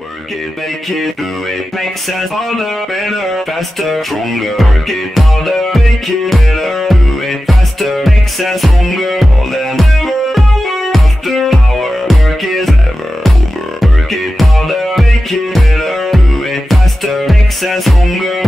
Work it, make it, do it, makes us harder, better, faster, stronger. Work it harder, make it better, do it faster, makes us stronger. More than ever, hour after hour, work is ever over. Work it harder, make it better, do it faster, makes us stronger.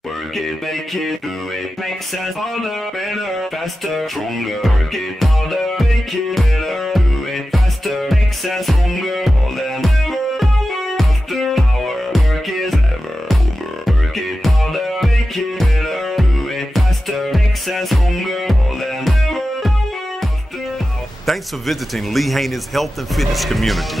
Work it, make it, do it, makes us harder, better, faster, stronger. Work it harder, make it better, do it faster, makes us stronger. More than ever, hour after hour, work is ever over. Work it harder, make it better, do it faster, makes us stronger. More than ever. Thanks for visiting Lee Haney's Health and Fitness Community.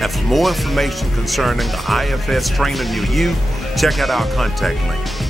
And for more information concerning the IFS trainer near you, check out our contact link.